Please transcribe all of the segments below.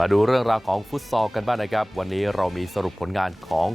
มาดูเรื่องราวของฟุตซอลกันบ้างนะครับ วันนี้เรามีสรุปผลงานของ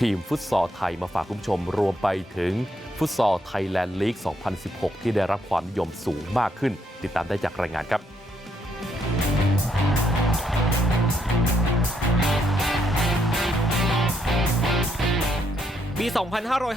ทีมฟุตซอลไทยมาฝากคุณผู้ชมรวมไปถึงฟุตซอลไทยแลนด์ลีก 2016 ที่ได้รับความนิยมสูงมากขึ้น ติดตามได้จากรายงานครับปี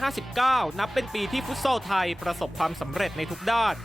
2559 นับเป็นปีที่ฟุตซอลไทยประสบความสำเร็จในทุกด้าน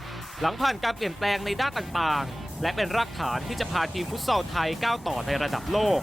หลังผ่านการเปลี่ยนแปลงในด้านต่างๆ และเป็นรากฐานที่จะพาทีมฟุตซอลไทยก้าวต่อในระดับโลก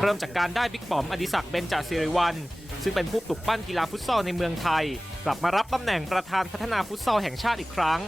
เริ่มจากการได้บิ๊กปอมอดิศักดิ์เบญจศิริวัลซึ่งเป็นผู้ปลุกปั้นกีฬาฟุตซอลในเมืองไทย กลับมารับตำแหน่งประธานพัฒนาฟุตซอลแห่งชาติอีกครั้ง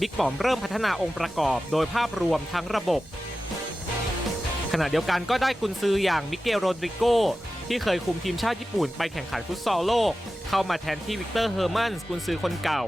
บิ๊กปอมเริ่มพัฒนาองค์ประกอบ โดยภาพรวมทั้งระบบ ขณะเดียวกันก็ได้กุนซืออย่างมิเกลโรดริโกที่เคยคุมทีมชาติญี่ปุ่นไปแข่งขันฟุตซอลโลก เข้ามาแทนที่วิกเตอร์เฮอร์มันส์กุนซือคนเก่า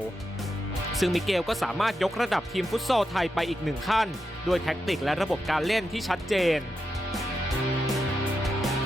ซึ่งมิเกลก็สามารถยกระดับทีมฟุตซอลไทยไปอีกหนึ่งขั้น ด้วยแท็กติกและระบบการเล่นที่ชัดเจน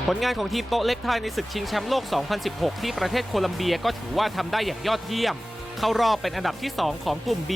ผลงานของทีมโต๊ะเล็กไทยในศึกชิงแชมป์โลก 2016 ที่ประเทศโคลัมเบียก็ถือว่าทำได้อย่างยอดเยี่ยม เข้ารอบเป็นอันดับที่ 2 ของกลุ่ม B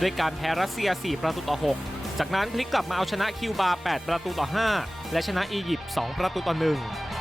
ด้วยการแพ้รัสเซีย 4 ประตูต่อ 6 จากนั้นพลิกกลับมาเอาชนะคิวบา 8 ประตูต่อ 5 และชนะอียิปต์ 2 ประตูต่อ 1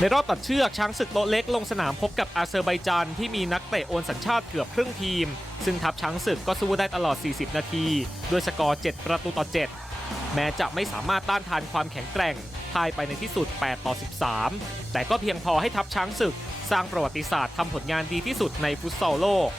ในรอบตัดเชือกช้างศึกโตเล็กลงสนามพบกับอาเซอร์ไบจานที่มีนักเตะโอนสัญชาติเกือบครึ่งทีม ซึ่งทัพช้างศึกก็สู้ได้ตลอด 40 นาที ด้วยสกอร์ 7 ประตูต่อ 7 แม้จะไม่สามารถต้านทานความแข็งแกร่งพ่ายไปในที่สุด 8 ต่อ 13 แต่ก็เพียงพอให้ทัพช้างศึก สร้างประวัติศาสตร์ทำผลงานดีที่สุดในฟุตซอลโลก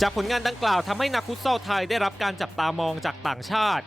จากผลงานดังกล่าวทำให้นักฟุตซอลไทยได้รับการจับตามองจากต่างชาติ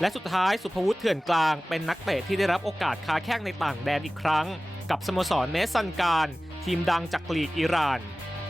และสุดท้ายสุภวุฒิเถื่อนกลางเป็นนักเตะที่ได้รับโอกาสค้าแข้งในต่างแดนอีกครั้ง กับสโมสรเมสซันการ ทีมดังจากลีกอิหร่าน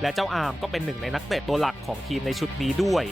และเจ้าอามก็เป็นหนึ่งในนักเตะตัวหลักของทีมในชุดนี้ด้วย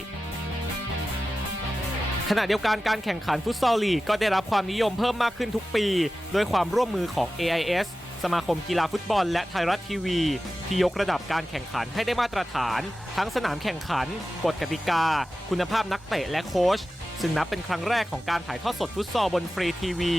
ขณะเดียวกันการแข่งขันฟุตซอลลีกก็ได้รับความนิยมเพิ่มมากขึ้นทุกปีโดยความร่วมมือของ AIS สมาคมกีฬาฟุตบอลและไทยรัฐทีวี ที่ยกระดับการแข่งขันให้ได้มาตรฐาน ทั้งสนามแข่งขัน กฎกติกา คุณภาพนักเตะและโค้ช ซึ่งนับเป็นครั้งแรกของการถ่ายทอดสดฟุตซอลบนฟรีทีวี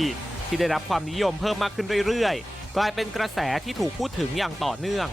ที่ได้รับความนิยมเพิ่มมากขึ้นเรื่อยๆ กลายเป็นกระแสที่ถูกพูดถึงอย่างต่อเนื่อง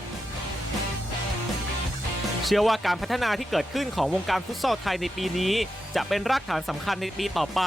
เชื่อว่าการพัฒนาที่เกิดขึ้นของวงการฟุตซอลไทยในปีนี้ จะเป็นรากฐานสำคัญในปีต่อไป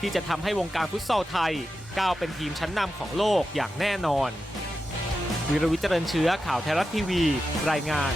ที่จะทำให้วงการฟุตซอลไทย ก้าวเป็นทีมชั้นนำของโลกอย่างแน่นอน วิรวิทย์เจริญเชื้อข่าวไทยรัฐทีวี รายงาน